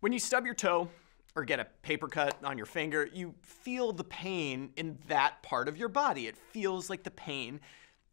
When you stub your toe or get a paper cut on your finger, you feel the pain in that part of your body. It feels like the pain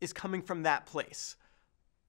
is coming from that place.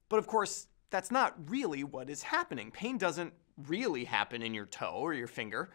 But of course, that's not really what is happening. Pain doesn't really happen in your toe or your finger,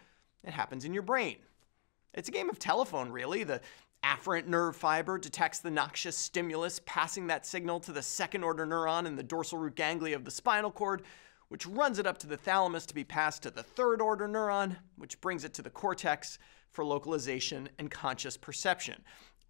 it happens in your brain. It's a game of telephone, really. The afferent nerve fiber detects the noxious stimulus, passing that signal to the second order neuron in the dorsal root ganglia of the spinal cord, which runs it up to the thalamus to be passed to the third order neuron, which brings it to the cortex for localization and conscious perception.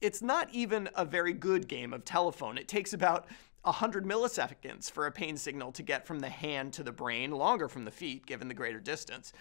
It's not even a very good game of telephone. It takes about 100 milliseconds for a pain signal to get from the hand to the brain, longer from the feet, given the greater distance.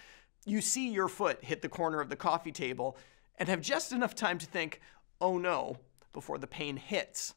You see your foot hit the corner of the coffee table and have just enough time to think, oh no, before the pain hits.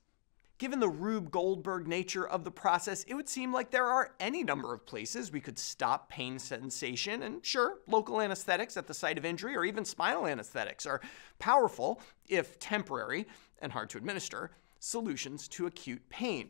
Given the Rube Goldberg nature of the process, it would seem like there are any number of places we could stop pain sensation, and sure, local anesthetics at the site of injury or even spinal anesthetics are powerful, if temporary and hard to administer, solutions to acute pain.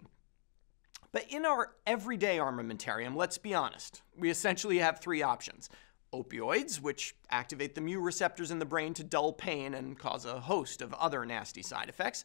But in our everyday armamentarium, let's be honest, we essentially have three options. Opioids, which activate the mu receptors in the brain to dull pain and cause a host of other nasty side effects,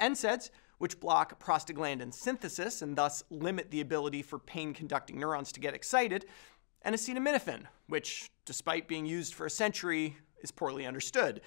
NSAIDs, which block prostaglandin synthesis and thus limit the ability for pain conducting neurons to get excited, and acetaminophen, which, despite being used for a century, is poorly understood.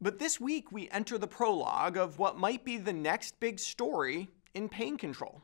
But this week, we enter the prologue of what might be the next big story in pain control.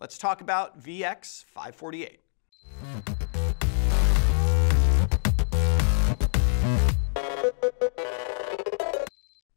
Let's talk about VX 548.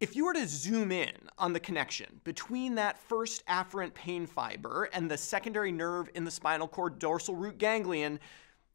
If you were to zoom in on the connection between that first afferent pain fiber and the secondary nerve in the spinal cord dorsal root ganglion,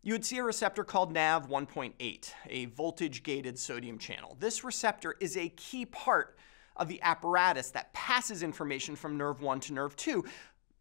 you would see a receptor called NAV 1.8, a voltage gated sodium channel. This receptor is a key part of the apparatus that passes information from nerve 1 to nerve 2,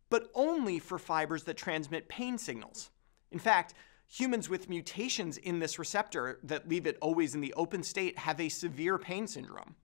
but only for fibers that transmit pain signals. In fact, humans with mutations in this receptor that leave it always in the open state have a severe pain syndrome.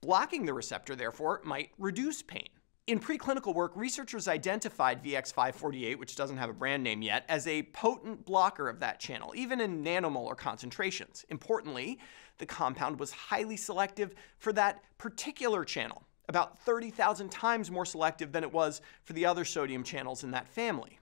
Blocking the receptor, therefore, might reduce pain. In preclinical work, researchers identified VX548, which doesn't have a brand name yet, as a potent blocker of that channel, even in nanomolar concentrations. Importantly, the compound was highly selective for that particular channel, about 30,000 times more selective than it was for the other sodium channels in that family.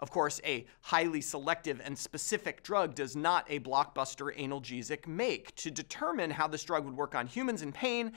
Of course, a highly selective and specific drug does not a blockbuster analgesic make. To determine how this drug would work on humans in pain,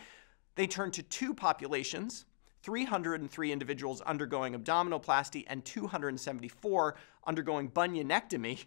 they turned to two populations 303 individuals undergoing abdominoplasty and 274 undergoing bunionectomy,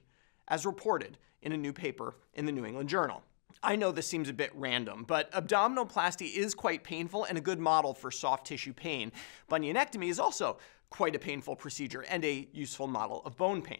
as reported in a new paper in the New England Journal. I know this seems a bit random, but abdominoplasty is quite painful and a good model for soft tissue pain. Bunionectomy is also quite a painful procedure and a useful model of bone pain.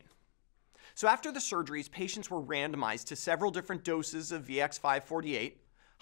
So after the surgeries, patients were randomized to several different doses of VX548,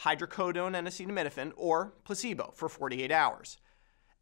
hydrocodone and acetaminophen, or placebo for 48 hours.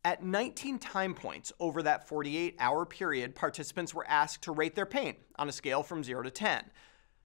At 19 time points over that 48 hour period, participants were asked to rate their pain on a scale from 0 to 10.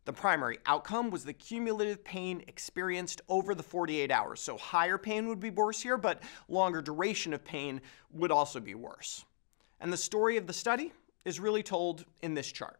The primary outcome was the cumulative pain experienced over the 48 hours. So higher pain would be worse here, but longer duration of pain would also be worse. And the story of the study is really told in this chart.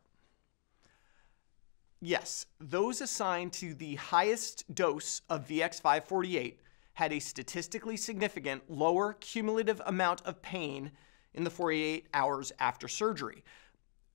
Yes, those assigned to the highest dose of VX548 had a statistically significant lower cumulative amount of pain in the 48 hours after surgery.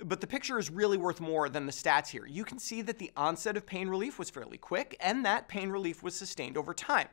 But the picture is really worth more than the stats here. You can see that the onset of pain relief was fairly quick and that pain relief was sustained over time.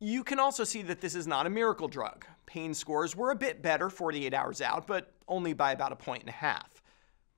You can also see that this is not a miracle drug. Pain scores were a bit better 48 hours out, but only by about a point and a half.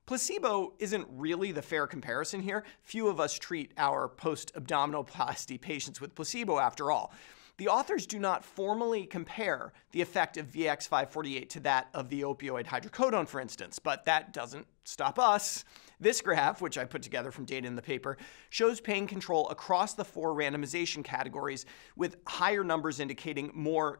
Placebo isn't really the fair comparison here. Few of us treat our post abdominoplasty patients with placebo after all. The authors do not formally compare the effect of VX548 to that of the opioid hydrocodone, for instance, but that doesn't stop us. This graph, which I put together from data in the paper, shows pain control across the four randomization categories, with higher numbers indicating more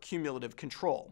cumulative control.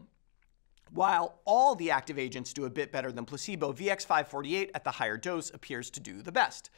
While all the active agents do a bit better than placebo, VX548 at the higher dose appears to do the best.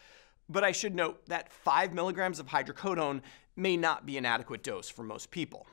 But I should note that 5 milligrams of hydrocodone may not be an adequate dose for most people.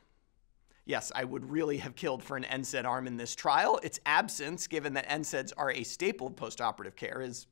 Yes, I would really have killed for an NSAID arm in this trial. Its absence, given that NSAIDs are a staple of postoperative care, is,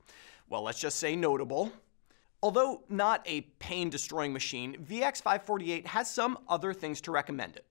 well, let's just say notable. Although not a pain destroying machine, VX548 has some other things to recommend it.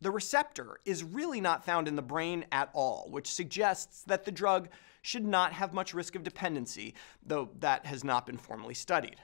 The receptor is really not found in the brain at all, which suggests that the drug should not have much risk of dependency, though that has not been formally studied.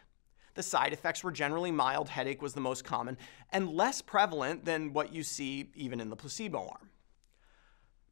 The side effects were generally mild headache was the most common and less prevalent than what you see even in the placebo arm.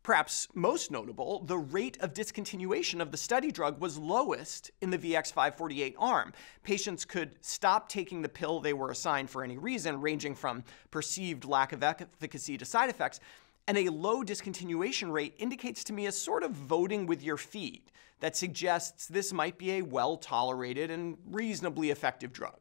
Perhaps most notable, the rate of discontinuation of the study drug was lowest in the VX548 arm. Patients could stop taking the pill they were assigned for any reason, ranging from perceived lack of efficacy to side effects, and a low discontinuation rate indicates to me a sort of voting with your feet that suggests this might be a well tolerated and reasonably effective drug.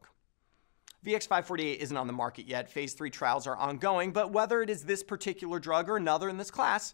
VX548 isn't on the market yet. Phase 3 trials are ongoing, but whether it is this particular drug or another in this class,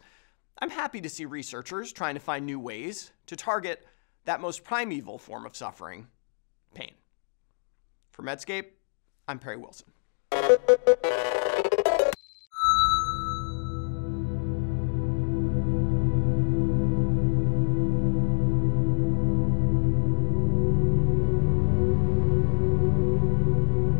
I'm happy to see researchers trying to find new ways to target that most primeval form of suffering pain. For Medscape, I'm Perry Wilson.